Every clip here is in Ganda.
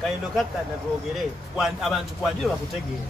kayino kakkanda twogere. Abantu kwanjire bakutegeera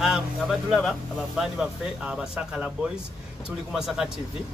Um, abatulaba abafaani baffe abasakala boys tuli ku masaka tv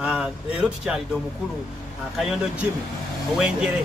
Ah, leero tukyalidde omukulu ah, kayondo jimmy ow'enjere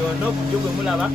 yonna okujjo gwe mulaba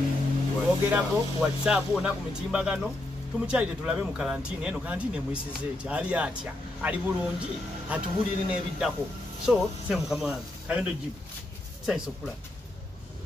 bogerako ku whatsapp wonna ku mitimbagano. Tumukyalidde tulabe mu kalantiini eno kalantiini emuyisiza eti ali atya? Ali bulungi? Atubulire n'ebiddako. So se mukama wange kayondo jimmy kisanyisa okulaba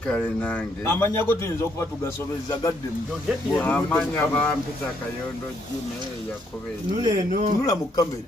kale nange. Amanya go tuyinza okuba tugasobezza gaddemu Yogedde. amanya bampita kayondo jime yakuba enjeri tunula mu kamera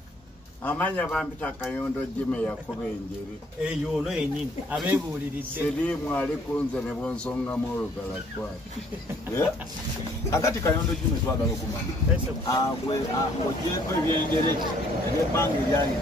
amanya bampita kayondo jime yakuba enjeri eyo ono yenyini abeebuuliridde. Sirimu ali kunze ne bonsongamu olugala kwati akati kayondo gino twagala okumanya. Ng'ogyeko ebyendere ebyebbanga eryali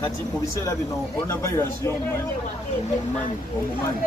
kati mu biseera bino coronavirus yomumanyi omumanyi omumanyi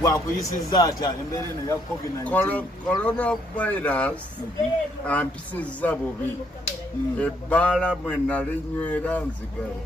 gwakuyisizza atya embeera eno ya covid-19? Coronavirus ampisizza bubi. Ebbaala mwe nalinywera nzigale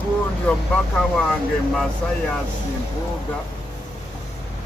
gundi omubaka wange masayasi mpuuga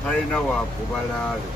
talina wakubalaale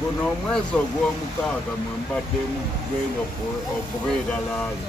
guno omwezi ogw'omukaaga mwe mbaddemu genda oku- okubeera laale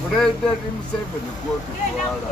pulezidenti museveni gwotutwala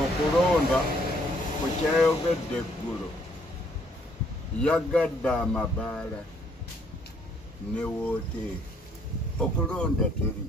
okulonda kukyayogedde eggulo. Yagadde amabaala ne wooteeri okulonda teri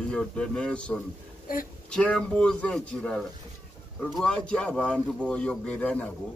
eyo deneson kyembuuza ekirala lwaki abantu boyogera nabo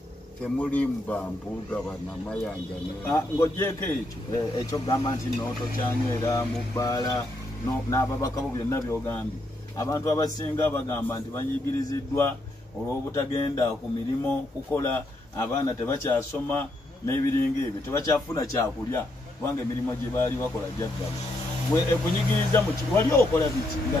temulimu bampuuga banamayanja ne Ah, ng'ogyeko ekyo? Eh, ekyo gamba nti nootokyanywera mu bbaala no- n'ababaka bo byonna byogambye. Abantu abasinga bagamba nti banyigiriziddwa olw'obutagenda ku mirimu kukola abaana tebakyasoma n'ebiringa ebyo tebakyafuna kyakulya kubanga emirimu gye baali bakola gyaddala gwe ekunyigiriza mu ki wali okola biki nga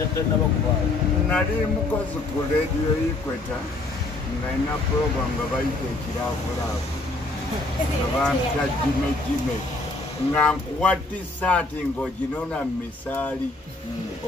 tatanaba kubaayo nali mukozi ku rediyo ikweta nga ina program nga bayita ekiraafulaafu nga bampita jime nga nkuwa tisaati ng'oginona mu misaali.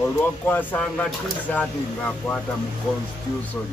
Olwokwasanga tisaati ng'akwata mu constitution.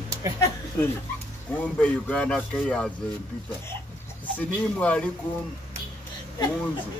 Kumbe uganda keyas empita. Sirimu ali kunze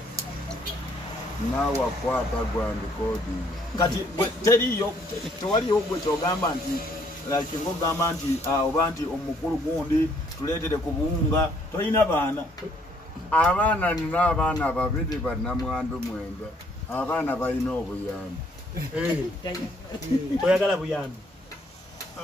naawakwata gwandikoodinga kati gwe teriyo tewaliyo gwe kyogamba nti like ngaogamba nti ah, oba nti omukulu gundi tuleetere ku buwunga tolina baana. Abaana nina abaana babiri bannamwandu mwenda. Abaana balina obuyambi. Toyagala buyambi.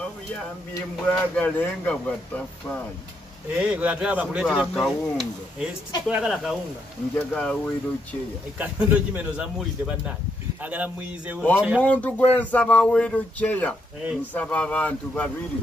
Obuyambi mbwagale nga bwatafaali atwala bakuleetera emmere akawunga Eh, toyagala kawunga njagala wiruceya ekanondo gimeno zamuwulidde bannaani agala muyize omuntu gwensaba wiruceya Eh. nsaba abantu babiri.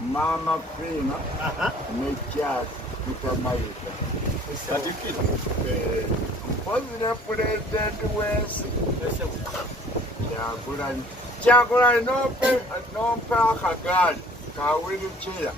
Maama fiina aha. ne charles pitamayeta katikiro mpozi ne pulezidenti w'ensi. Kyagulanyi. Kyagulanyi nompe akagaali ka wiruceya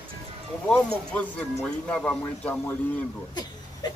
kuba omuvuzi muyina bamwita mulindwa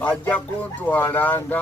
ajja kuntwalanga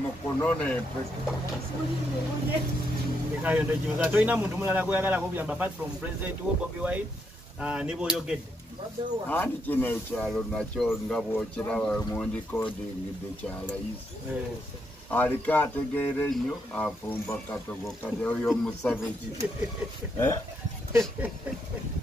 mu kunona empeke. Ekayondo gino nga tolina muntu mulala gweyagalako obuyamba apart from president wo bobi wine ah, ne bwoyogedde. Anti kino ekyalo nakyo nga bwokiraba mundikodingidde kyalayisi Eh, aliko ategeera ennyo afumba katogo kati oyo musabeki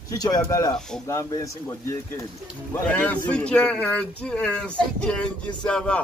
kikyoyagala ogamba ensi ng'ogyeko ebyo ensi kye- eki- ensi kyengisaba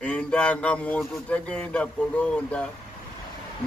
endangamuntu tegenda kulonda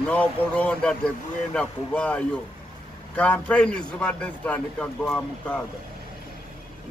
n'okulonda tekugenda kubaayo. Kampeyini zibadde zitandika gwa mukaaga.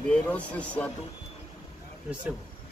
Leero si ssatu.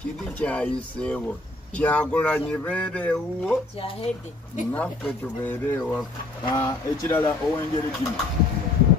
Kiri kyayiseewo kyagulanyi beera ewuwo naffe tubeere ewaffe ekirala ow'engeri gino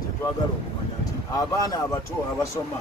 kyetwagala okumanya nti abaana abato abasoma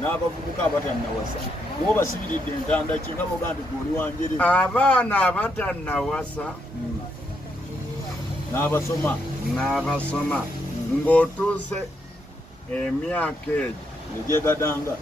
n'abavubuka abatannawasa bwobasibiridde entanda ki nga boga nti guli wanjiri abaana abatannawasa n'abasoma. N'abasoma. Ng'otuuse emyaka egyo. Egyegadanga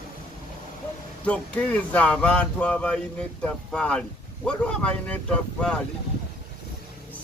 tokkiriza abantu abalina ettaffaali. Waliwo abalina ettaffaali?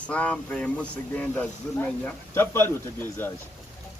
Sampa emu sigenda zimenya. Taffaali otegeeza ki?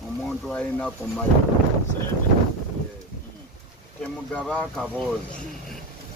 Omuntu alina kumanya. Sente. Temugaba akaboozi.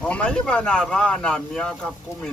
Omanyi bano abaana myaka kumi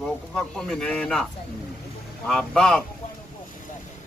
okuva kumi n'ena? Abaavu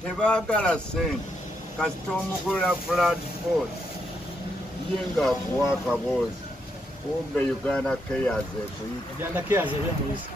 tebaagala sente kasita omugulira flatford ye ngaakuwa akaboozi kumbe uganda keyas ekuyita uganda cares muyisa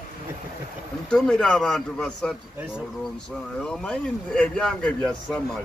ntumira abantu basatu. Ese. olwonsona omanyi ebyange bya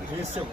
tuyisebo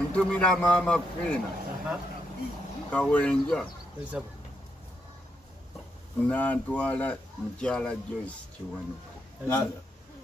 ntumira maama fiina. Kawenja. Nantwala mukyala joyce kiwano. Na-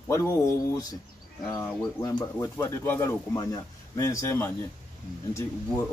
waliwo wobuuse wetubadde twagala okumanya nensi emanye nti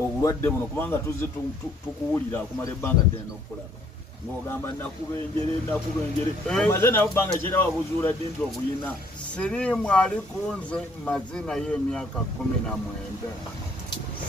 obulwadde buno kubanga tuzze tu- tu- tukuwulira akumala ebbanga ddene n'okulaba ng'ogamba nakubenjere nakubenjere Eh. omaze nawe ebbanga kyera wabuzuula ddi nti obuyina? Siriimu ali kunze mazina y'emyaka kumi na mwenda.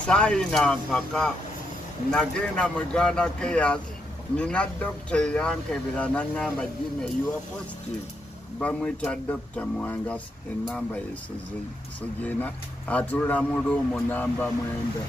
Saayina mpaka nagenda mu uganda keyas nina dokita eyankebera naŋŋamba jime yuwa positive bamwita dokita mwangas enamba yesigina atulula mu luumu namba mwenda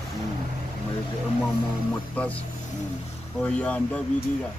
mu- mu- pasu oyo andabirira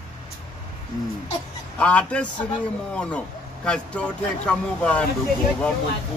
ate siriimu ono kasita oteekamu bandu goba mufu.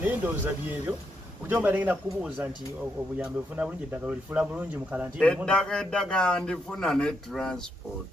Naye ndowooza byebyo ojomba negenda kubuuza nti obuyambi bufuna bulungi eddagala olifula bulungi mu kalantini eddaga eddagala ndifuna ne transport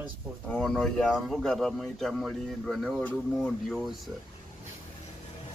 transport. Ono yanvuga bamwyita mulindwa ne olumu ndyosa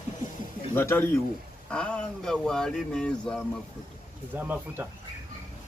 nga taliiwo. Anga waali nez'amafuta ez'amafuta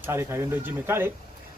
kale kayondo jime. Kale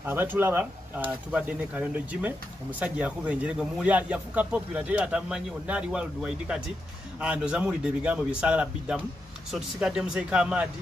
abatulaba ah, tubadde ne kayondo jime. Omusajja yakuba enjere gwe muuli ali- yafuuka popular teri atamumanyi onna ali worldwide kati Ah, ndoza muwulidde ebigambo byesaagala biddamu. So tusigadde muzeika amaadi.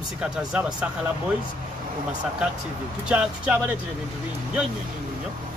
Mc kataza basakala boys ku masaka tv Tukya- tukyabaleetera ebintu bingi. Nnyo nnyo nnyo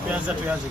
Piazza, piazza.